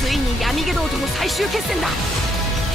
ついに闇下道との最終決戦だ。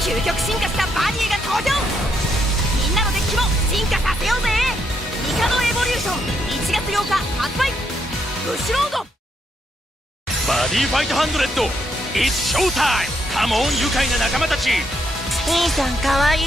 究極進化したバニーが登場。みんなのデッキも進化させようぜ。ミカドエボリューション。1月8日発売。ブシロード。バディファイトハンドレッド。It's showtime! カモン愉快な仲間たち。兄さんかわいい。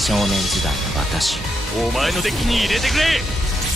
少年時代の私。お前のデッキに入れてくれ。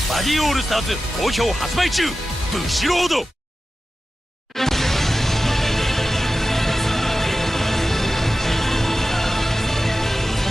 バディオールスターズ好評発売中。ブシロード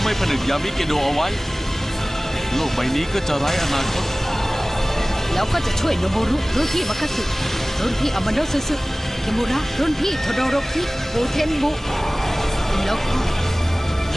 ไม่ผนึกยามิเกโดเอาไว้ โลกใบนี้ก็จะไร้อนาคต แล้วก็จะช่วยโนโมรุรุ่นพี่มัคคสึรุ่นพี่อามาโนะซึซึเคมุระรุ่นพี่โทโดโรคิโอเทนบุแล้วก็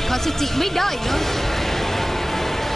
คาสึจิไม่ได้เลย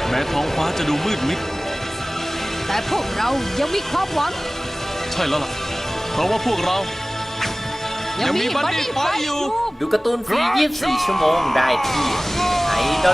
แม้ท้องฟ้าจะดูมืดมิด แต่พวกเรายังมีความหวัง ใช่แล้วล่ะ เพราะว่าพวกเรา ยังมีบัดดี้ไฟอยู่ ดูการ์ตูนฟรี 24 ชั่วโมงได้ที่ イド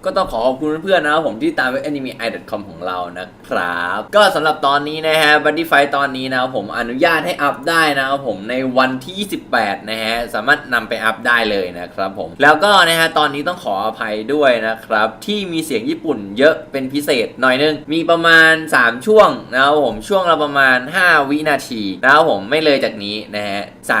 ก็ต้องขอขอบคุณเพื่อนๆนะครับผมที่ตามเว็บ anime i.com ของเรานะครับ ก็สำหรับตอนนี้นะฮะบัดดี้ไฟตอนนี้นะครับผมอนุญาตให้อัพได้นะครับผมในวันที่ 28 นะฮะ สามารถนำไปอัพได้เลยนะครับผม แล้วก็นะฮะตอนนี้ต้องขออภัยด้วยนะครับ ที่มีเสียงญี่ปุ่นเยอะเป็นพิเศษหน่อยนึง มีประมาณ 3 ช่วงนะครับผมช่วงละประมาณ 5 วินาทีนะครับผมไม่เลยจากนี้นะฮะสา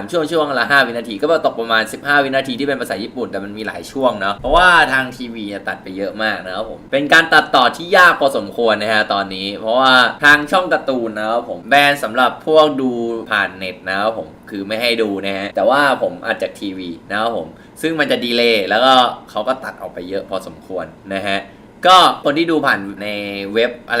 มช่วงช่วงละ 5 วินาที ก็ตกประมาณ 15 วินาทีที่เป็นภาษาญี่ปุ่นแต่มันมีหลายช่วงเนาะเพราะว่าทางทีวีตัดเยอะมากนะครับผม เป็นการตัดต่อที่ยากพอสมควรนะฮะตอนนี้ เพราะว่าทางช่องการ์ตูนนะครับผมแบนสำหรับพวกดูผ่านเน็ตนะครับผมคือไม่ให้ดูนะฮะแต่ว่าผมอัดจากทีวีนะครับผม ซึ่งมันจะดีเลย์แล้วก็เขาก็ตัดออกไปเยอะพอสมควรนะฮะ ก็คนที่ดูผ่านในเว็บอะไ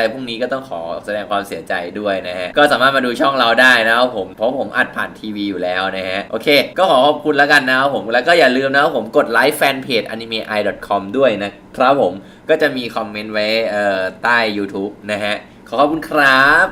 รพวกนี้ก็ต้องขอแสดงความเสียใจด้วยนะฮะ ก็สามารถมาดูช่องเราได้นะครับผม เพราะผมอัดผ่านทีวีอยู่แล้วนะฮะ โอเค ก็ขอขอบคุณแล้วกันนะครับผม แล้วก็อย่าลืมนะครับผมกดไลค์แฟนเพจ animei.com ด้วยนะครับผม ก็จะมีคอมเมนต์ไว้เอ่อใต้ YouTube นะฮะ ขอขอบคุณครับ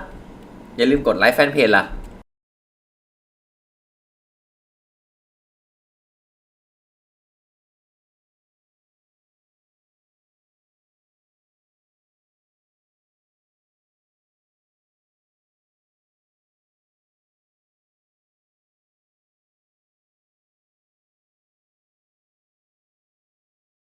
อย่าลืมกดไลค์แฟนเพจล่ะ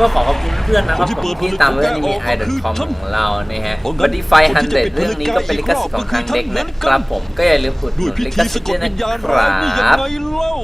ก็ขอขอบคุณเพื่อนๆนะครับคนที่ผมเปิดที่ผลิตตามเว็บของแกออก anime.com คือท่านของเรานะฮะเพราะงั้นบัตตี้ไฟคนฮันที่เดจะเป็นเรื่องนี้ก็เป็นลิขสิทธิ์ของทางเด็กนะครับผมก็อย่าลืมอุดหด้วยนุนพิลิขธีสิสะทธิ์กด้ดวยนะวิญญาณคร้ารัยนี่ยังบไงเล่า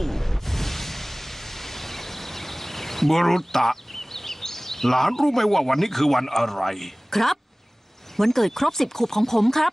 บรุตะ หลานรู้ไหมว่าวันนี้คือวันอะไร ครับ วันเกิดครบสิบขวบของผมครับ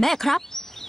แม่ครับ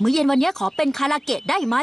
มื้อเย็นวันนี้ขอเป็นคาราเกะได้ไหม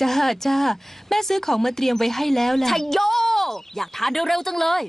จ้าจ้าแม่ซื้อของมาเตรียมไว้ให้แล้วล่ะชัยโย อยากทานเร็วๆจังเลย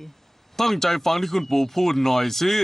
ตั้งใจฟังที่คุณปู่พูดหน่อยสิ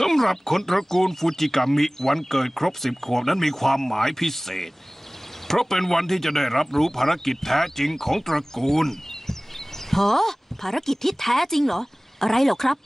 สำหรับคนตระกูลฟูจิกามิวันเกิดครบสิบขวบนั้นมีความหมายพิเศษ เพราะเป็นวันที่จะได้รับรู้ภารกิจแท้จริงของตระกูลเหรอภารกิจที่แท้จริงเหรอ อะไรเหรอครับ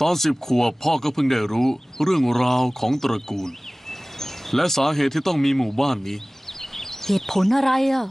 ตอนสิบขวบพ่อก็เพิ่งได้รู้เรื่องราวของตระกูล และสาเหตุที่ต้องมีหมู่บ้านนี้ เหตุผลอะไรอะ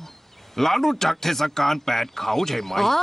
หลานรู้จักเทศกาลแปดเขาใช่ไหมอ๋อ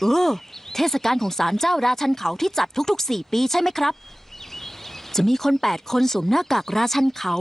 เออ เทศกาลของศาลเจ้าราชันเขาที่จัดทุกๆสี่ปีใช่ไหมครับ จะมีคนแปดคนสวมหน้ากากราชันเขา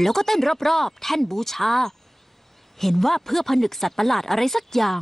แล้วก็เต้นรอบๆ แท่นบูชา เห็นว่าเพื่อผนึกสัตว์ประหลาดอะไรสักอย่าง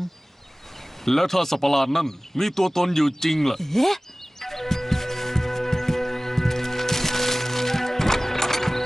แล้วถ้าสัตว์ประหลาดนั่นมีตัวตนอยู่จริงล่ะเอ๊ะ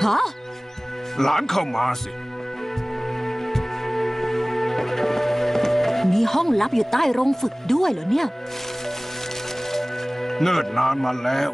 ฮะหลานเข้ามาสิ มีห้องลับอยู่ใต้โรงฝึกด้วยเหรอเนี่ย เนิ่นนานมาแล้ว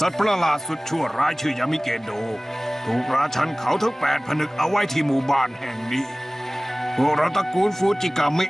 สัตว์ประหลาดสุดชั่วร้ายชื่อยามิเกโด ถูกราชันเขาทั้งแปดผนึกเอาไว้ที่หมู่บ้านแห่งนี้ พวกเราตระกูลฟูจิกามิ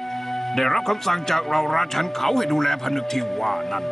ได้รับคำสั่งจากเราราชันเขาให้ดูแลผนึกที่ว่านั้น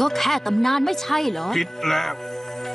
ก็แค่ตำนานไม่ใช่เหรอ ผิดแล้ว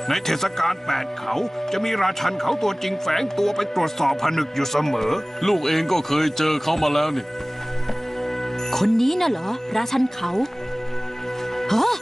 ในเทศกาลแปดเขาจะมีราชันเขาตัวจริงแฝงตัวไปตรวจสอบผนึกอยู่เสมอ ลูกเองก็เคยเจอเขามาแล้วนี่ คนนี้น่ะเหรอ ราชันเขาฮะ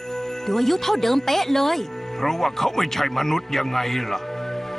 ดูอายุเท่าเดิมเป๊ะเลย เพราะว่าเขาไม่ใช่มนุษย์ยังไงล่ะ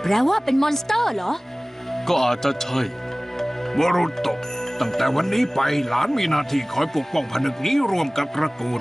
แปลว่าเป็นมอนสเตอร์เหรอ ก็อาจจะใช่วรุโตะตั้งแต่วันนี้ไปหลานมีหน้าที่คอยปกป้องผนึกนี้รวมกับตระกูล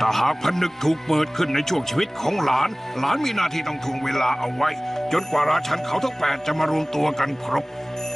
ถ้าหากผนึกถูกเปิดขึ้นในช่วงชีวิตของหลาน หลานมีหน้าที่ต้องทวงเวลาเอาไว้ จนกว่าราชันเขาทั้งแปดจะมารวมตัวกันครบ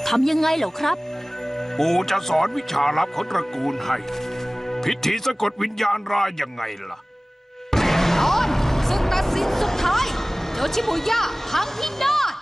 ทำยังไงเหรอครับ ปู่จะสอนวิชาลับของตระกูลให้ พิธีสะกดวิญญาณร้ายยังไงล่ะ ตอนซึ่งตัดสินสุดท้ายโยชิบุย่าพังพินาศ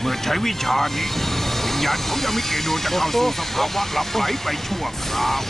เมื่อใช้วิชานี้วิ ญญาณของยามิเกโดจะเข้าสู่สภาวะหลับไหลไปชั่วคราว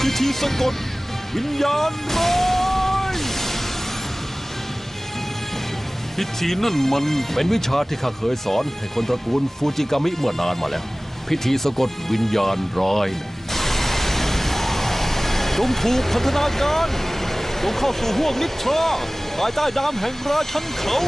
พิธีสะกดวิญญาณร้ายพิธีนั่นมันเป็นวิชาที่ข้าเคยสอน ให้คนตระกูลฟูจิกามิเมื่อนานมาแล้ว พิธีสะกดวิญญาณร้ายนะจงถูกพันธนาการจงเข้าสู่ห้วงนิทราภายใต้ดามแห่งราชันเขา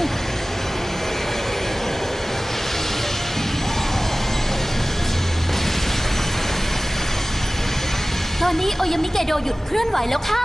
ตอนนี้โอยามิเกโดหยุดเคลื่อนไหวแล้วค่ะ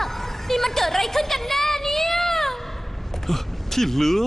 นี่มันเกิดอะไรขึ้นกันแน่เนี่ย ที่เหลือ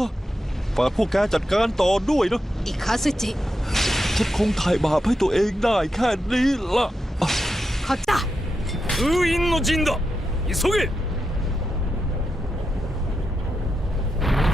ฝากพวกแกจัดการต่อด้วยนะ อิคาซึจิ ฉันคงถ่ายบาปให้ตัวเองได้แค่นี้ละ เข้าใจ 封印の陣だ急げ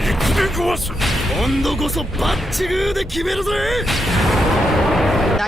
行くでごわす今度こそバッチグーで決めるぜ ดั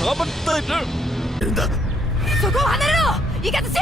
ขามันติดนะ そこを離れろイカズチ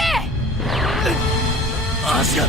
足が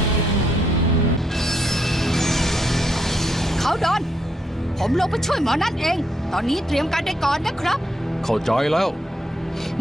เขาดอน ผมลงไปช่วยหมอนั่นเอง ตอนนี้เตรียมการได้ก่อนนะครับ เข้าใจแล้ว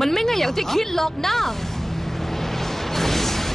มันไม่ง่ายอย่างที่คิดหรอกนะ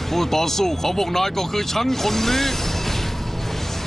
ผู้ต่อสู้ของพวกนายก็คือฉันคนนี้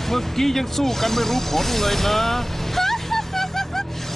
เมื่อกี้ยังสู้กันไม่รู้ผลเลยนะ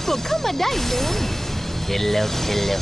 ผมเข้ามาได้เลย เห็นแล้วเห็นแล้ว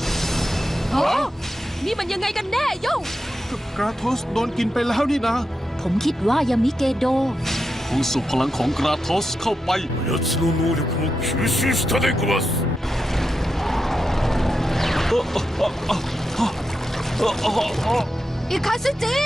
อนี่มันยังไงกันแน่ยงกราโทสโดนกินไปแล้วนี่นะ ผมคิดว่ายามิเกโดผู้สุพลังของกราโทสเข้าไปยัตโนูนริคุคิชิสตาเดกุมัสอิคาซุจิ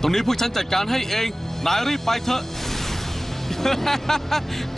ตรงนี้พวกฉันจัดการให้เอง นายรีบไปเถอะ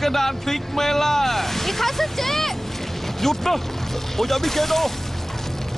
กระดานพลิกไม่ล่าอิคาซุจิ หยุดนะ โอยามิเกโด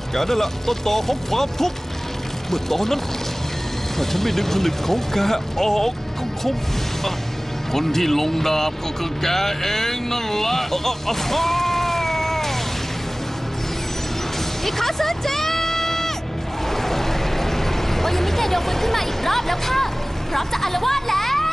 แกนั่นแหละต้นต่อของความทุกข์เมื่อตอนนั้น ถ้าฉันไม่ดึงผลึกของแกออกก็คงอะคนที่ลงดาบก็คือแกเองนั่นแหละ อะอะอะอะอิคาซึจิโอยามิเกโดฟื้นขึ้นมาอีกรอบแล้วค่ะ พร้อมจะอารวาสแล้ว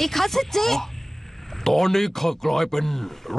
อิคาซึจิ ตอนนี้ข้ากลายเป็น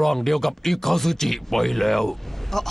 ร่างเดียวกับอิคาซึจิไปแล้ว อ๋อ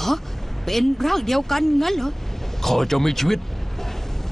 เป็นร่างเดียวกันงั้นเหรอ ข้าจะมีชีวิต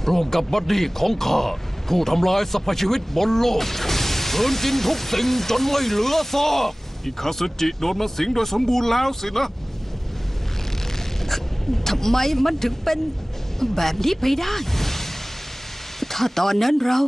ร่วมกับบัดดี้ของข้า ผู้ทำลายสรรพชีวิตบนโลกเกินกินทุกสิ่งจนไม่เหลือซากอิคาสึจิโดนมาสิงโดยสมบูรณ์แล้วสินะ ทำไมมันถึงเป็นแบบนี้ไปได้ ถ้าตอนนั้นเรา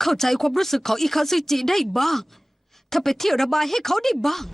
เข้าใจความรู้สึกของอิคาซึจิได้บ้าง ถ้าไปเที่ยวระบายให้เขาได้บ้าง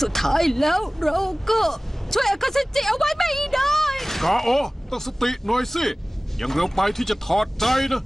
สุดท้ายแล้วเราก็ช่วยอิคาซึจิเอาไว้ไม่ได้ กาโอตั้งสติหน่อยสิ ยังเร็วไปที่จะถอดใจนะ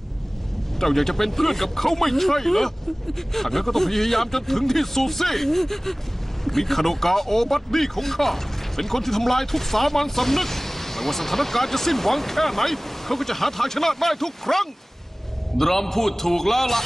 เจ้าอยากจะเป็นเพื่อนกับเขาไม่ใช่เหรอถ้างั้นก็ต้องพยายามจนถึงที่สุดสิมิคาโดกาโอบัดดี้ของข้า เป็นคนที่ทำลายทุกสามัญสำนึก ไม่ว่าสถานการณ์จะสิ้นหวังแค่ไหน เขาก็จะหาทางชนะได้ทุกครั้ง ดรัมพูดถูกแล้วล่ะ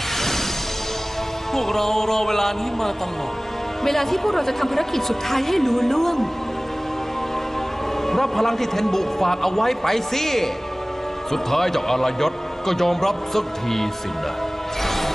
พวกเรารอเวลานี้มาตลอด เวลาที่พวกเราจะทำภารกิจสุดท้ายให้รู้ล่วง รับพลังที่เทนบุฝากเอาไว้ไปสิ สุดท้ายเจากอารายศก็ยอมรับสักทีสินะ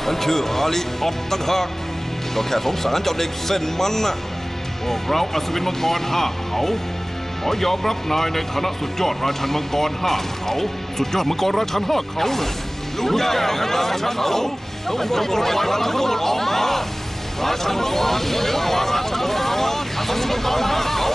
มันชื่ออาลีออตตั้งหากก็แค่สงสารเจ้าเด็กเส้นมันน่ะ พวกเราอัศวินมังกรห้าเขาขอยอมรับนายในฐานะสุดยอดราชันมังกรห้าเขา สุดยอดมังกรราชันห้าเขาเลย ลุงแก่แห่งราชันเขาต้องปลดปล่อยพลังทั้งหมดออกมาราชันมังกรเหนือกว่าราชันมังกรอัศวินมังกรห้าเขา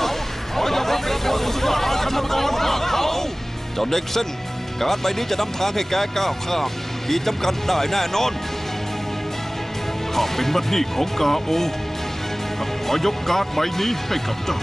ขอยอมรับในควสุดยอดราชันมังกรห้าเขาเจ้าเด็กเส้นการใบนี้จะนำทางให้แกก้าวข้ามขีดจำกัดได้แน่นอนข้าเป็นบัดดี้ของกาโอข้าขอยกการ์ดใบนี้ให้กับเจ้า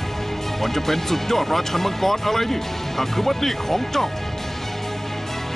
ก่อนจะเป็นสุดยอดราชันมังกรอะไรนี่ข้าคือบัดดี้ของเจ้า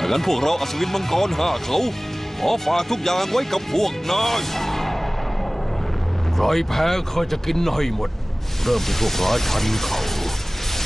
ถ้างั้นพวกเราอัศวินมังกรห้าเขาขอฝากทุกอย่างไว้กับพวกนายใครแพ้ข้าจะกินให้หมด เริ่มที่พวกราชันเขา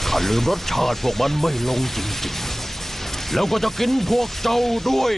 ข้าลืมรสชาติพวกมันไม่ลงจริงๆ แล้วก็จะกินพวกเจ้าด้วย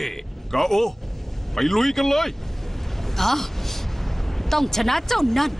กาโอ ไปลุยกันเลยอะต้องชนะเจ้านั่น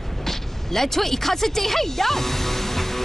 และช่วยอิคาซึจิให้ได้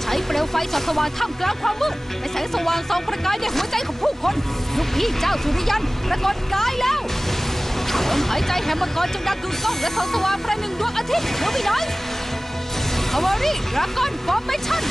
ใช้เปลวไฟส่องสว่างท่ามกลางความมืดเป็นแสงสว่างส่องประกายในหัวใจของผู้คนลูกพี่เจ้าสุริยันปรากฏกายแล้วลมหายใจแห่งมังกรจงดังกึกก้องและส่องสว่างประหนึ่งดวงอาทิตย์เมื่อไม่น้อยคาวารีดราก้อนฟอร์เมชั่น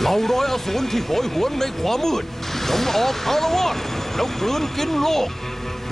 เหล่าร้อยอสูรที่โหยหวนในความมืดจงออกอารวาสแล้วกลืนกินโลก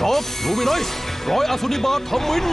ดอกลูมินอยส์ร้อยอสุนิบาทมิน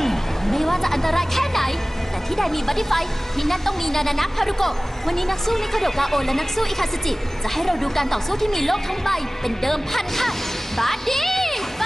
ไม่ว่าจะอันตรายแค่ไหนแต่ ที่ใดมีบัตตี้ไฟท์ที่นั่นต้องมีนานานะฮารุโกะวันนี้นักสู้นิคาโดกาโอและนักสู้อิคาสึจิ จะให้เราดูการต่อสู้ที่มีโลกทั้งใบ เป็นเดิมพันค่ะบัตตี้ไฟ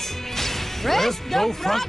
ท์ เรสเดลฟรัก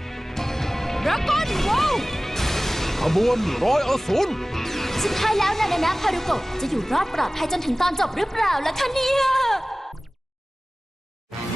ดราก้อนวอล ขบวนร้อยอสูร สุดท้ายแล้วนานานะฮารุโกะจะอยู่รอดปลอดภัยจนถึงตอนจบหรือเปล่าล่ะคะเนี่ย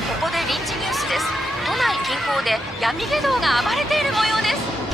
ここで臨時ニュースです都内近郊で闇下道が暴れている模様です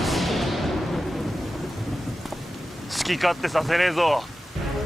き勝手させねえぞ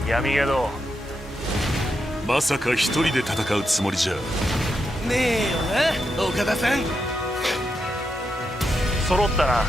闇ゲドまさか一人で戦うつもりじゃねえよな岡田さん揃ったな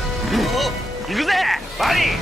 行くぜバニー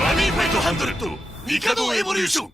バニーファイトハンドレッドミカドエボリューション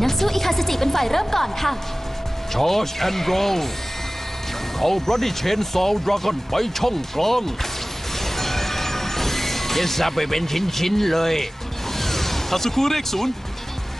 นักสู้อิคาสึจิเป็นฝ่ายเริ่มก่อนค่ะ ชาร์ จแอนด์โรเขาบรดดี้เชนซอลดราก้อนไปช่องกลางเจะสับไปเป็นชิ้น ๆ เลยทัสุคุเรียกศูนย์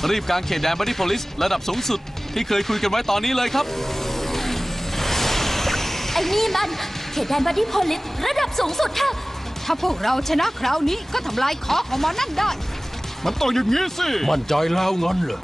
รีบกางเขตแดนบัดดี้โพลิส ระดับสูงสุด ที่เคยคุยกันไว้ตอนนี้เลยครับ ไอ้นี่มัน เขตแดนบัดดี้โพลิส ระดับสูงสุดค่ะ ถ้าพวกเราชนะคราวนี้ก็ทำลายคอของมันนั่นได้ มันต้องอย่างนี้สิ มั่นใจแล้วงั้นเหรอ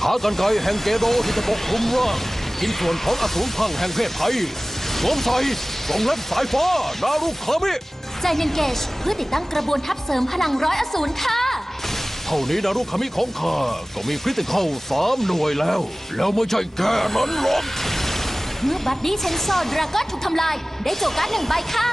ขากันไกรแห่งเกโดที่จะปกคลุมร่าง กินส่วนของอสูรพังแห่งเพศไทยสวมใส่กรงเล็บสายฟ้า นารุคามิ ใจเนนเกจเพื่อติดตั้งกระบวนทัพเสริมพลังร้อยอสูรค่ะ เท่านี้นารุคามิของข้าก็มีพฤติเข้าสามหน่วยแล้ว แล้วไม่ใช่แค่นั้นหรอก เมื่อบัดดี้เชนซอดราก้อนถูกทำลาย ได้โจการ์ดหนึ่งใบค่ะ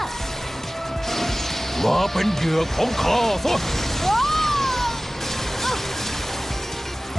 มาเป็นเหยื่อของข้าซะ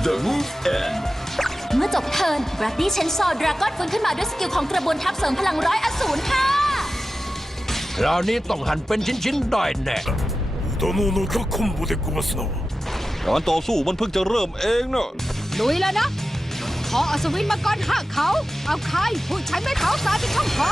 The move end เมื่อจบเทิร์นบัดดี้เชนซอดราก้อนฟื้นขึ้นมาด้วยสกิลของกระบวนทัพเสริมพลังร้อยอสูรค่ะ คราวนี้ต้องหั่นเป็นชิ้น ๆ ได้แน่ どののかコンボで壊すな การต่อสู้มันเพิ่งจะเริ่มเองเนอะ ลุยแล้วนะ ขออัศวินมังกรห้าเขา เอาใครผู้ใช้ไม้เท้าสายเป็นช่องขวา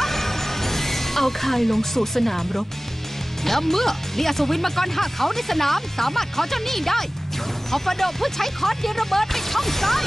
เอาคายลงสู่สนามรบ แล้วเมื่อมีอัศวินมังกรห้าเขาในสนาม สามารถขอเจ้าหนี้ได้ขอฟาโดผู้ใช้คอนเดียระเบิดในช่องซ้าย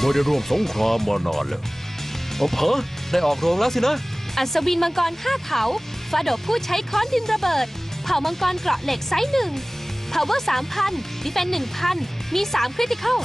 ไม่ได้ร่วมสงครามมานานแล้วโอ้เพอได้ออกโรงแล้วสินะ อัศวินมังกรห้าเขาฟาโดผู้ใช้ค้อนดินระเบิด เผ่ามังกรเกราะเหล็กไซส์หนึ่ง power 3,000 defense 1,000 มี3 critical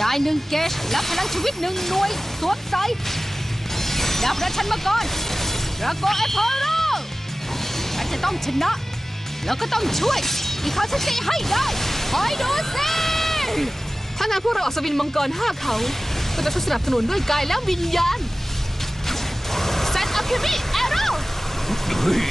จ่ายหนึ่งเกจและพลังชีวิตหนึ่งหน่วยสวมใส่ดาบราชันมังกรดราโกเอพอโรฉันจะต้องชนะ แล้วก็ต้องช่วย อีคาสติให้ได้คอยดูสิ ถ้างั้นพวกเราอัศวินมังกรห้าเขา ก็จะช่วยสนับสนุนด้วยกายและวิญญาณเซตอัพคิมิแอโร่เฮ้ย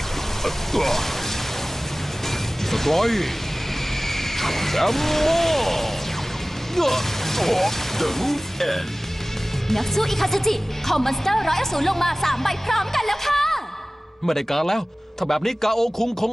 สไตรแซมโมเนอะโอ้ The move end นักสู้อิคาสึจิคอมมอนสเตอร์ร้อยอสูรลงมาสามใบพร้อมกันแล้วค่ะ ไม่ได้การแล้ว ถ้าแบบนี้กาโอคุงคง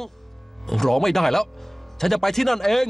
รอไม่ได้แล้ว ฉันจะไปที่นั่นเอง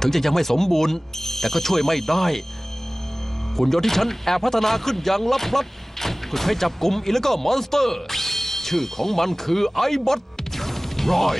ถึงจะยังไม่สมบูรณ์ แต่ก็ช่วยไม่ได้หุ่นยนต์ที่ฉันแอบพัฒนาขึ้นอย่างลับๆเพื่อใช้จับกลุ่มอิเลก็มอนสเตอร์ ชื่อของมันคือไอบอทรอย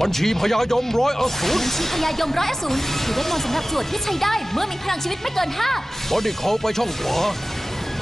บัญชีพญายมร้อยอสูรบัญชีพญายมร้อยอสูรถือเวทมนต์สำหรับจวดที่ใช้ได้เมื่อมีพลังชีวิตไม่เกิน5บอดี้เขาไปช่องขวา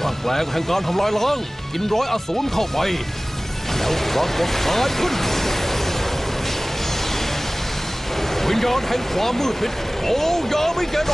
ร่างแปลงแห่งการทำลายล้างกินร้อยอสูรเข้าไป แล้วปรากฏกายขึ้น วิญญาณแห่งความมืดมิดโอ้ยามิเกโด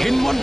กินมัน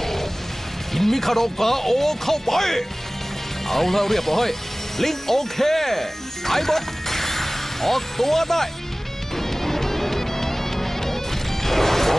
กินมิคาโดกาโอเข้าไป เอาแล้วเรียบร้อย ลิงโอเคไอ้บดออกตัวได้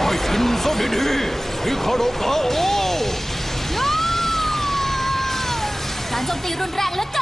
ให้กินซะดีๆฮิคาโดกาโอการโจมตีรุนแรงเหลือเกิน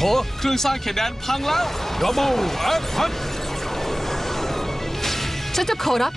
โหเครื่องสร้างเขตแดนพังแล้ว ดับเบิลแอคชั่นฉันจะขอรับ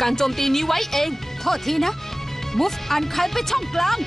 การโจมตีนี้ไว้เอง โทษทีนะ move อันใครไปช่องกลาง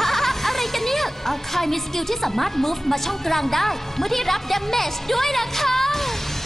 อะอะอะไรกันเนี่ยเอาคายมีสกิลที่สามารถ move มาช่องกลางได้ เมื่อที่รับ damage ด้วยนะคะ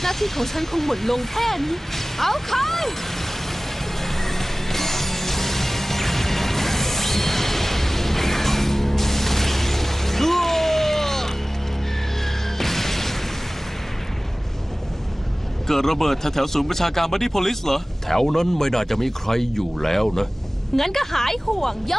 หน้าที่ของฉันคงหมดลงแค่นี้ เอาใคร เกิดระเบิดแถวๆศูนย์ประชาการบัดดี้โพลิสเหรอ แถวนั้นไม่น่าจะมีใครอยู่แล้วนะ งั้นก็หายห่วงโย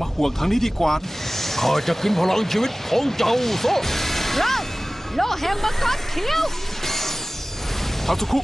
มาห่วงทางนี้ดีกว่า ข้าจะกินพลังชีวิตของเจ้าซะเราโลแห่งมังกรเขียวทาสุคุ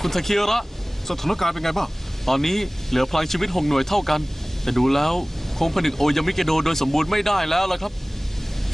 คุณทาเคียระ สถานการณ์เป็นไงบ้าง ตอนนี้เหลือพลังชีวิตหกหน่วยเท่ากัน แต่ดูแล้วคงผนึกโอยามิเกโดโดยสมบูรณ์ไม่ได้แล้วล่ะครับ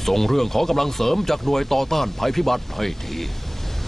ส่งเรื่องของกำลังเสริมจากหน่วยต่อต้านภัยพิบัติให้ที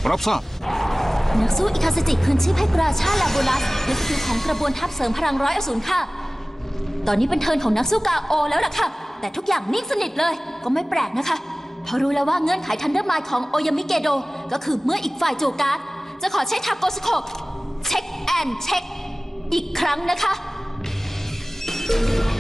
รับทราบ นักสู้อิคาสจิคืนชีพให้กราชาลาโบลัสด้วยสกิลของกระบวนทัพเสริมพลังร้อยอสูรค่ะ ตอนนี้เป็นเทิร์นของนักสู้กาโอแล้วล่ะค่ะ แต่ทุกอย่างนิ่งสนิทเลย ก็ไม่แปลกนะคะ เพราะรู้แล้วว่าเงื่อนไขทันเดอร์มายของโอยามิเกโด ก็คือเมื่ออีกฝ่ายโจการ์ดจะขอใช้ทาโกสโคปเช็คแอนเช็คอีกครั้งนะคะ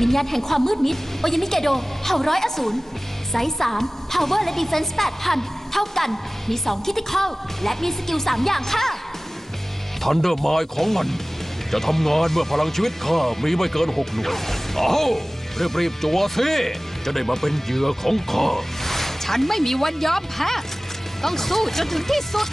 วิญญาณแห่งความมืดมิดโอยามิเกโดเผ่าร้อยอสูรไซส์3 Power และ Defense 8,000เท่ากัน มี2คิติคอลและมีสกิล 3 อย่างค่ะ ทันเดอร์มายของมัน จะทำงานเมื่อพลังชีวิตข้ามีไม่เกินหกหน่วย เอารีบๆจัวสิจะได้มาเป็นเหยื่อของข้า ฉันไม่มีวันยอมแพ้ ต้องสู้จนถึงที่สุด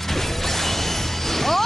โอ้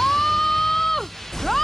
รอ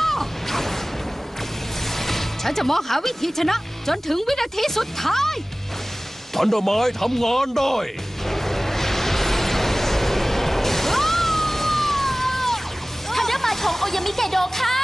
ฉันจะมองหาวิธีชนะจนถึงวินาทีสุดท้าย ทันเดอร์มายทำงานได้ ของโอยามิเกโดค่ะ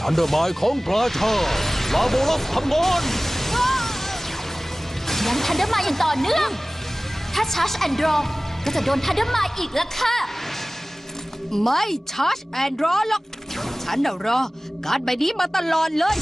ทันเดอร์มายของปราชาลาโบลัสทำงานยังทันเดอร์มายอย่างต่อเนื่อง ถ้าชาร์จแอนดรอก็จะโดนทันเดอร์มายอีกแล้วค่ะ ไม่ชาร์จแอนด์รอหรอก ฉันน่ะรอ การดใบนี้มาตลอดเลย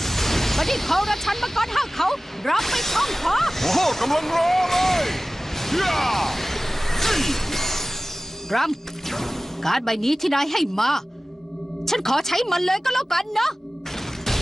บันนี้เขาและฉันมาก่อนห้าเขา รับไปช่องขวาโอ้โหกำลังรอเลยย่ารัมการดใบนี้ที่นายให้มา ฉันขอใช้มันเลยก็แล้วกันนะ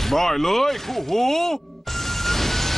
ได้เลยคู่หู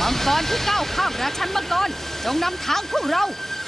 มังกรที่ก้าวข้ามราชันมังกรจงนำทางพวกเรา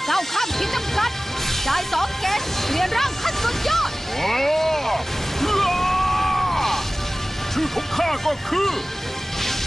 ก้าวข้ามขีดจำกัดจ่ายสองเกตเปลี่ยนร่างขั้นสุดยอด โอ้ย่าชื่อของข้าก็คือ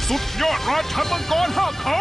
สุดยอดราชันมังกรห้าเขา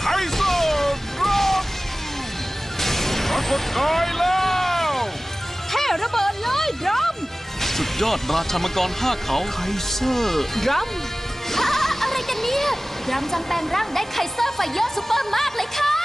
ไคเซอร์ดรอนปรากฏกายแล้วเท่ระเบิดเลยรัม สุดยอดราชามังกรห้าเขาไคเซอร์รัมฮ่าอะไรกันเนี่ยรัมจังแปลงร่างได้ไคเซอร์ไฟเยอร์ซูเปอร์มากเลยค่ะ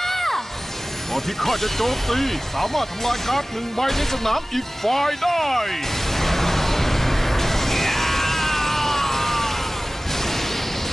ตอนที่ข้าจะโจมตีสามารถทำลายการ์ดหนึ่งใบในสนามอีกฝ่ายได้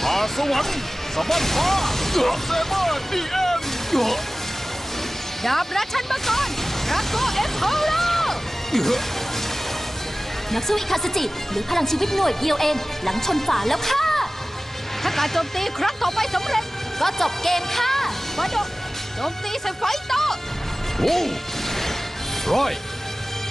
พาสวรรค์สะบั้นฟ้าอัพเซเบอร์ดีเอ็นดาบราชันมังกรราโกเอฟโฮโล นักสู้อิคาสจิหรือพลังชีวิตหน่วยเดียวเอง หลังชนฝาแล้วค่ะ ถ้าการโจมตีครั้งต่อไปสำเร็จ ก็จบเกมค่ะฟาโดโจมตีใส่ไฟโตโอ้ร้อย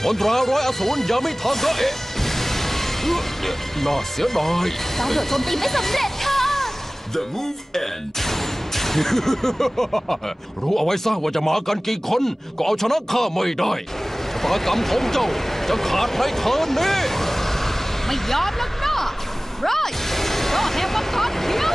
คนตราร้อยอสูรอย่าไม่ทางกะเอะเอื้อน่าเสียดายการโดดโจมตีไม่สำเร็จค่ะรู้เอาไว้ซะว่าจะมากันกี่คน ก็เอาชนะข้าไม่ได้ ชะตากรรมของเจ้าจะขาดในเทิร์นนี้ ไม่ยอมแล้วนะร้อยก็แหงมังกรเขียว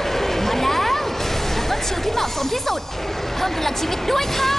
มาแล้วแล้วก็ชิลที่เหมาะสมที่สุด เพิ่มพลังชีวิตด้วยค่ะ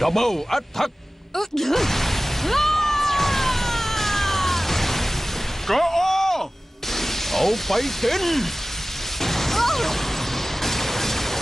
ดับเบิลแอตแทกเอ้ยเฮ้ยอ้ากะโอเอาไปกิน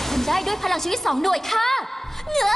ทำได้ด้วยพลังชีวิตสองหน่วยค่ะ เหนือ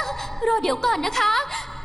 รอเดี๋ยวก่อนนะคะ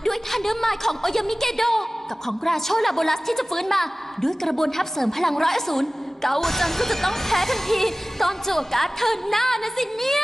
ด้วยทันเดอร์มายของโอยามิเกโด กับของกราโชลาโบลัสที่จะฟื้นมา ด้วยกระบวนทัพเสริมพลังร้อยอสูรเกาจังก็จะต้องแพ้ทันที ตอนจั่วการ์ดเทิร์นหน้านะสิเนี่ย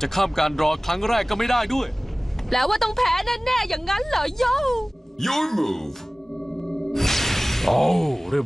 จะข้ามการรอครั้งแรกก็ไม่ได้ด้วย แปลว่าต้องแพ้แน่ๆอย่างนั้นเหรอโย Your move. เอา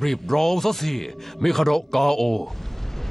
รีบๆรอซะสิมิคาโดะกาโอ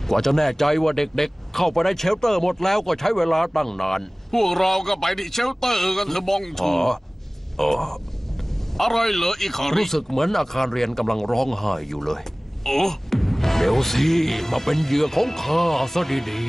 กว่าจะแน่ใจว่าเด็กๆ เข้าไปในเชลเตอร์หมดแล้วก็ใช้เวลาตั้งนานพวกเราก็ไปที่เชลเตอร์กันเถอะบองอ๋ทูอ เอออะไรเหรออีคาริรู้สึกเหมือนอาคารเรียนกำลังร้องไห้อยู่เลยโอ้เดี๋ยวสิมาเป็นเหยื่อของข้าซะดี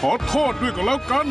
ขอโทษด้วยก็แล้วกัน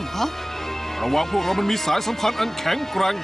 ระหว่างพวกเรามันมีสายสัมพันธ์อันแข็งแกร่ง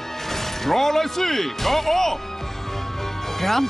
รอเลยสิกาโอรัม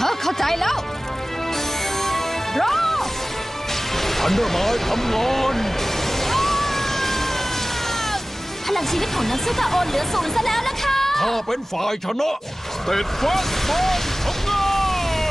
ฮะเข้าใจแล้ว รอๆอันเดอร์ไมายทำงาน พลังชีวิตของนักสู้กาโอนเหลือศูนย์ซะแล้วล่ะค่ะข้าเป็นฝ่ายชนะเตดฟัสบอลทำงา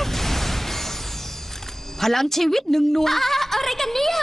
นพลังชีวิตหนึ่งหน่วย อะอะไรกันเนี่ย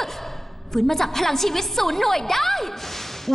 ฟื้นมาจากพลังชีวิตศูนย์หน่วยได้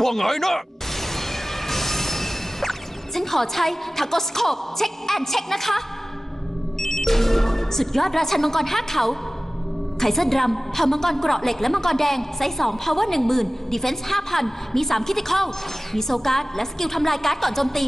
ว่าไงนะ ฉันขอใช้ทาโกสโคปเช็คแอนเช็คนะคะ สุดยอดราชันมังกรห้าเขา ไคเซอร์ดรัมเผ่ามังกรเกราะเหล็กและมังกรแดง ไซส์2 power 10,000 defense 5,000มี3คิติคอลมีโซการ์ดและสกิลทำลายการ์ดก่อนโจมตี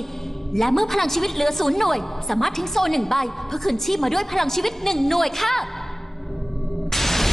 และเมื่อพลังชีวิตเหลือศูนย์หน่วย สามารถทิ้งโซหนึ่งใบ เพื่อคืนชีพมาด้วยพลังชีวิตหนึ่งหน่วยค่ะ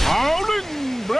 ฮาวลิงเ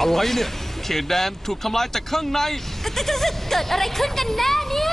อร์อะไรเนี่ย เขตแดนถูกทำลายจากข้างใน เกิดอะไรขึ้นกันแน่เนี่ย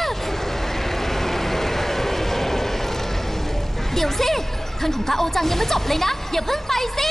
เดี๋ยวสิเทิร์นของกาโอจังยังไม่จบเลยนะ อย่าเพิ่งไปสิ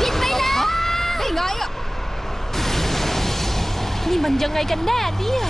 บินไปแล้ว ได้ไงอะ นี่มันยังไงกันแน่เนี่ย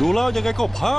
ดูแล้วยังไงก็แพ้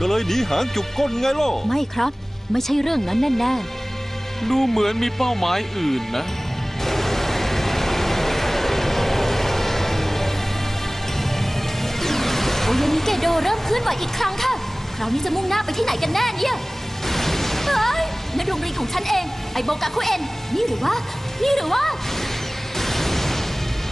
ก็เลยหนีหางจุกก้นไงล่ะ ไม่ครับ ไม่ใช่เรื่องนั้นแน่ ดูเหมือนมีเป้าหมายอื่นนะ โอยามิเกโดเริ่มเคลื่อนไหวอีกครั้งค่ะ คราวนี้จะมุ่งหน้าไปที่ไหนกันแน่เนี่ยเฮ้ยนักดนตรีของฉันเอง ไอโบกาคุเอ็น นี่หรือว่า นี่หรือว่า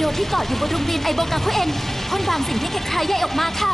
โอยามิเกโดที่เกาะอยู่บนโรงเรียนไอโบกาคุเอ็นพ่นบางสิ่งให้ใครๆแยกออกมาค่ะ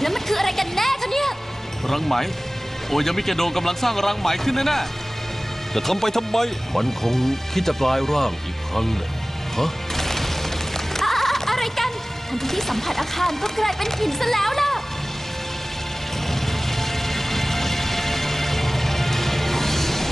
แล้วมันคืออะไรกันแน่คะเนี่ย รังไหม โอยามิเกโดกำลังสร้างรังไหมขึ้นแน่จะทำไปทำไม มันคงคิดจะกลายร่างอีกครั้งเนี่ยฮะอะอะอะไรกันทันทีที่สัมผัสอาคารก็กลายเป็นหินซะแล้วล่ะ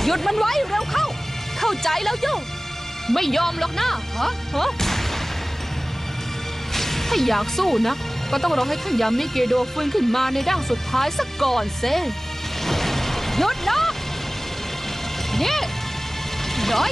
หยุดมันไว้เร็วเข้า เข้าใจแล้วโยไม่ยอมหรอกนะฮะฮะ ถ้าอยากสู้นะ ก็ต้องรอให้ท่านยามิเกโดฟื้นขึ้นมาในร่างสุดท้ายสักก่อนเซหยุดนะนี่น้อย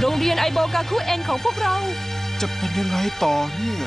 โรงเรียนไอโบกาคุเอ็นของพวกเรา จะเป็นยังไงต่อเนี่ย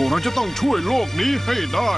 วกเราจะต้องช่วยโลกนี้ให้ได้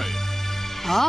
ฮะ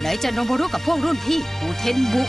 ไหนจะโนโบรุกับพวกรุ่นพี่ปูเทนบุ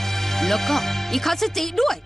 แล้วก็อิคาซึจิด้วย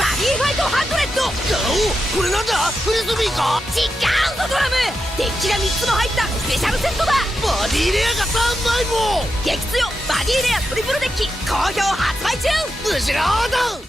バディファイトハ ンドレッドこれなんだ？フリスビーか？違うぞドラム。デッキが3つも入ったスペシャルセットだ。バディレアが3枚も！激強バディレアトリプルデッキ。好評発売中。むしろード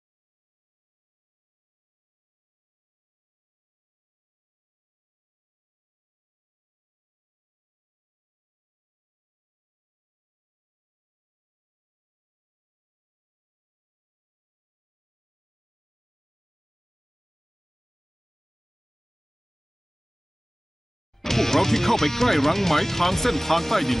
เราที่เข้าไปใกล้รังไหมทางเส้นทางใต้ดิน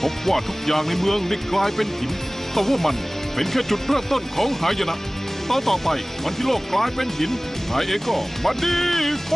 พบว่าทุกอย่างในเมืองได้กลายเป็นหิน แต่ว่ามันเป็นแค่จุดเริ่มต้นของหายนะตอนต่อไปวันที่โลกกลายเป็นหินนายเองก็บัดดี้ไฟ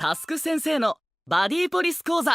タスク先生のバディポリス講座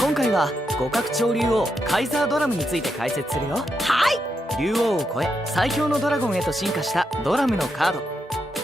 今回は互角潮竜王カイザードラムについて解説するよはい竜王を超え最強のドラゴンへと進化したドラムのカード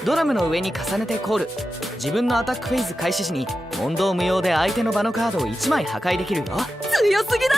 ドラムの上に重ねてコール。自分のアタックフェーズ開始時に問答無用で相手の場のカードを1枚破壊できるよ。強すぎだ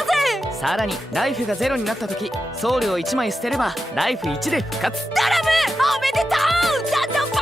ぜ！さらにライフがゼロになった時僧侶を1枚捨てればライフ1で復活。ドラムおめでとう！ダンジョン